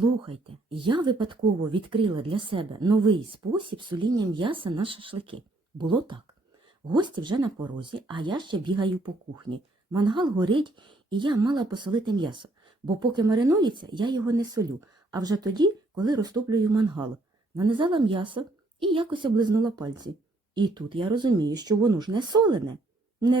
Слухайте, я випадково відкрила для себе новий спосіб соління м'яса на шашлики. Було так. Гості вже на порозі, а я ще бігаю по кухні. Мангал горить, і я мала посолити м'ясо, бо поки маринується, я його не солю, а вже тоді, коли розтоплюю мангал. Нанизала м'ясо і якось облизнула пальці. І тут я розумію, що воно ж не солене. Не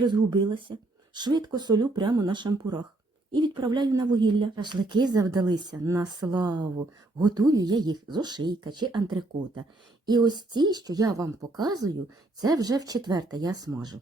розгубилася. Швидко солю прямо на шампурах і відправляю на вугілля. Шашлики завдалися на славу. Готую я їх з ошийка чи антрикота. І ось ці, що я вам показую, це вже в четверте я смажу.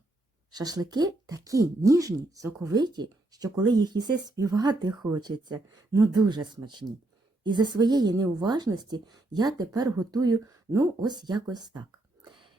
Шашлики такі ніжні, соковиті, що коли їх їси співати хочеться, ну дуже смачні. І за своєї неуважності я тепер готую, ну, ось якось так.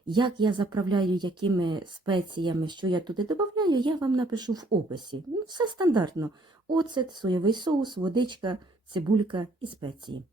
Як я заправляю якими спеціями, що я туди додаю, я вам напишу в описі. Ну, все стандартно. Оцет, соєвий соус, водичка, цибулька і спеції.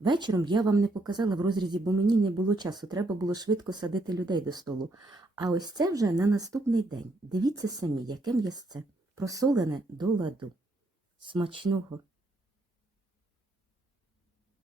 Вечором я вам не показала в розрізі, бо мені не було часу, треба було швидко садити людей до столу. А ось це вже на наступний день. Дивіться самі, яке м'ясце. Просолене до ладу. Смачного!